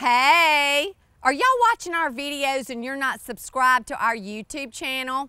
Hey, are y'all watching our videos and you're not subscribed to our YouTube channel?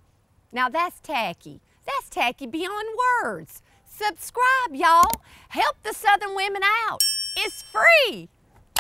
Now that's tacky. That's tacky beyond words. Subscribe, y'all. Help the Southern women out. It's free.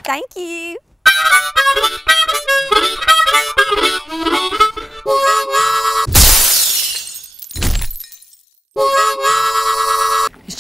Thank you.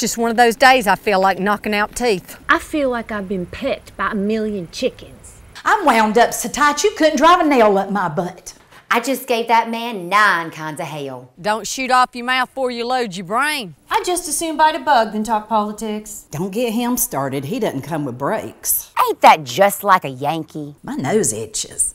Just one of those days I feel like knocking out teeth. I feel like I've been pecked by a million chickens. I'm wound up so tight you couldn't drive a nail up my butt. I just gave that man nine kinds of hell. Don't shoot off your mouth before you load your brain. I'd just as soon bite a bug than talk politics. Don't get him started. He doesn't come with brakes. Ain't that just like a Yankee? My nose itches.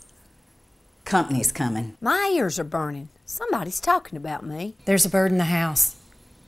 Company's coming. My ears are burning. Somebody's talking about me. There's a bird in the house.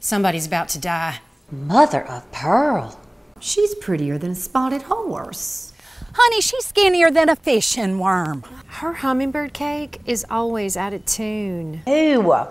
Somebody's about to die. Mother of pearl. She's prettier than a spotted horse. Honey, she's skinnier than a fishing worm. Her hummingbird cake is always out of tune. Ooh,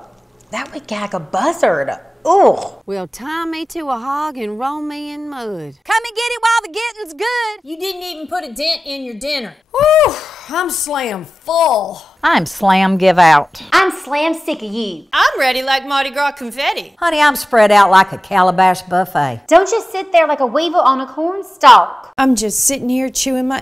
that would gag a buzzard. Ooh. Well, tie me to a hog and roll me in mud. Come and get it while the getting's good. You didn't even put a dent in your dinner. Whew, I'm slam full. I'm slam give out. I'm slam sick of you. I'm ready like Mardi Gras confetti. Honey, I'm spread out like a calabash buffet. Don't just sit there like a weevil on a corn stalk. I'm just sitting here chewing my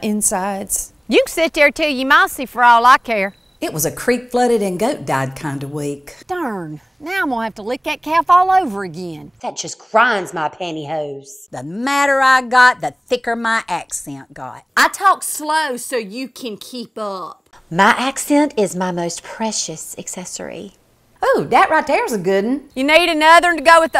insides. You can sit there till you mousy for all I care. It was a creek flooded and goat died kind of week. Darn, now I'm gonna have to lick that calf all over again. That just grinds my pantyhose. The madder I got, the thicker my accent got. I talk slow so you can keep up. My accent is my most precious accessory. Oh, that right there's a good one. You need another to go with the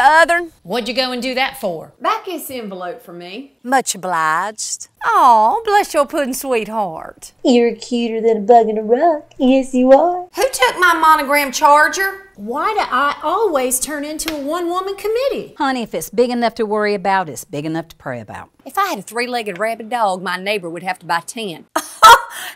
other? What'd you go and do that for? Back this envelope for me. Much obliged. Oh, bless your pudding sweetheart. You're cuter than a bug in a rug. Yes, you are. Who took my monogram charger? Why do I always turn into a one woman committee? Honey, if it's big enough to worry about, it's big enough to pray about. If I had a three legged rabid dog, my neighbor would have to buy 10.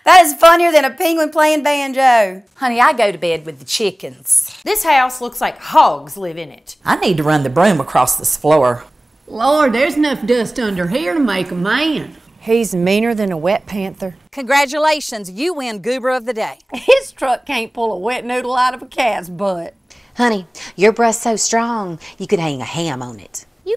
That is funnier than a penguin playing banjo. Honey, I go to bed with the chickens. This house looks like hogs live in it. I need to run the broom across this floor. Lord, there's enough dust under here to make a man. He's meaner than a wet panther. Congratulations, you win Goober of the Day. His truck can't pull a wet noodle out of a cat's butt. Honey, your breast's so strong, you could hang a ham on it. You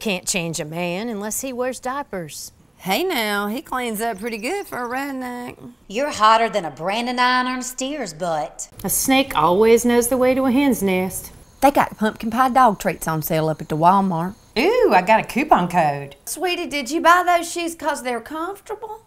can't change a man unless he wears diapers. Hey now, he cleans up pretty good for a redneck. You're hotter than a branding iron on a steer's butt. A snake always knows the way to a hen's nest. They got pumpkin pie dog treats on sale up at the Walmart. Ooh, I got a coupon code. Sweetie, did you buy those shoes because they're comfortable?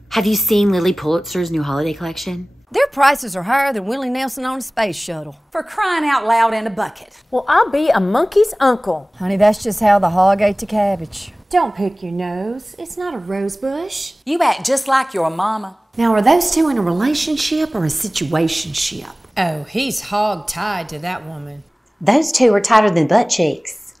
Have you seen Lilly Pulitzer's new holiday collection? Their prices are higher than Willie Nelson on a space shuttle. For crying out loud in a bucket. Well, I'll be a monkey's uncle. Honey, that's just how the hog ate the cabbage. Don't pick your nose. It's not a rose bush. You act just like your mama. Now, are those two in a relationship or a situationship? Oh, he's hog tied to that woman. Those two are tighter than butt cheeks.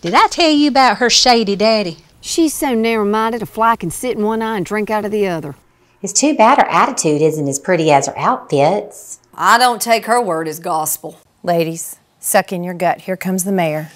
Did I tell you about her shady daddy? She's so narrow minded, a fly can sit in one eye and drink out of the other. It's too bad her attitude isn't as pretty as her outfits. I don't take her word as gospel. Ladies, suck in your gut. Here comes the mayor.